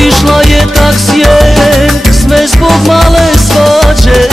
otišla je tak sje, Sve zbog male svađe.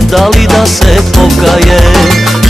Da li da se pokaje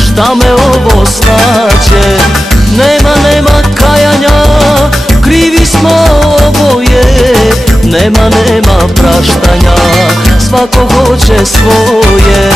Šta me ovo snađe? Nema, nema kajanja Krivi smo oboje. Nema, nema praštanja Svako hoće svoje.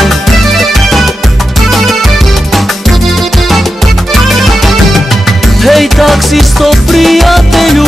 Hej taksisto prijatelju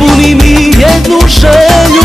Ispuni mi jednu želju.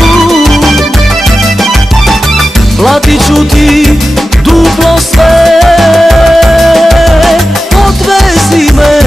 Platit ću ti duplo sve. Odvezi me.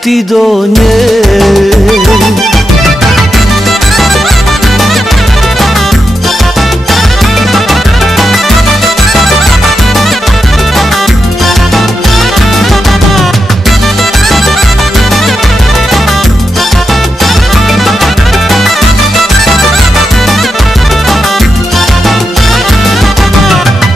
Ti do nje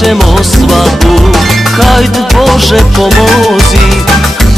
ćemo svadbu, hajd Bože pomozi.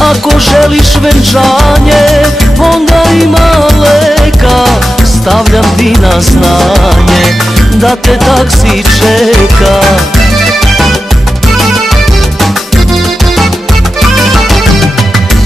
Ako želiš venčanje, onda ima leka. Stavljam ti na znanje, da te taksi čeka.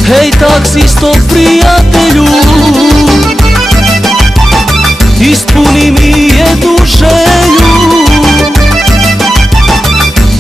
Hej taksisto prijatelju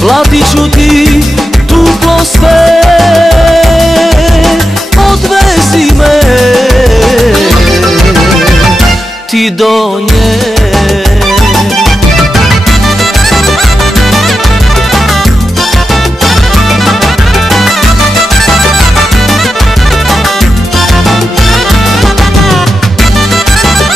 Platit ću ti duplo sve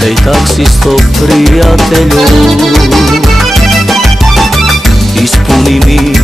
Hej taksisto prijatelju. Ispuni mi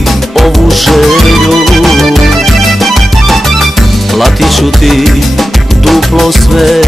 ovu želju. Platit ću ti duplo sve.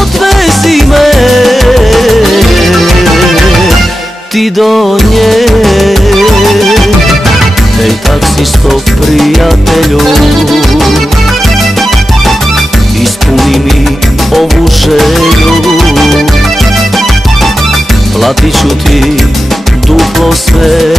Odvezi me. Ti do nje. Hej taksisto prijatelju Platit ću ti duplo sve.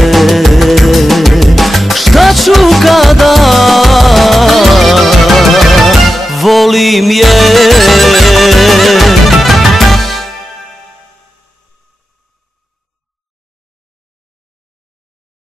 Šta ću kada? Volim je